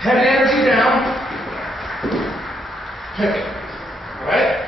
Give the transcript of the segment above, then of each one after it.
head energy down, pick it. All right?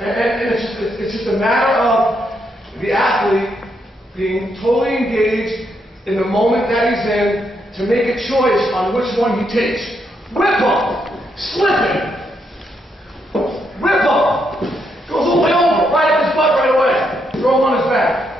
And, and it's, just, it's just a matter of the athlete being totally engaged in the moment that he's in to make a choice on which one he takes. Whip him, slip him, whip him, goes all the way over, right up his butt right away, throw him on his back.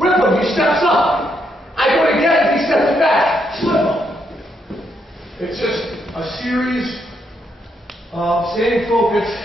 Whip him, he steps It's just a series of staying focused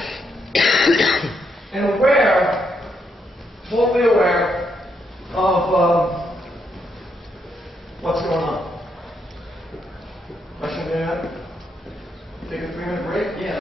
and aware, totally aware of uh, what's going on. Question there? Take a three minute break? Yeah.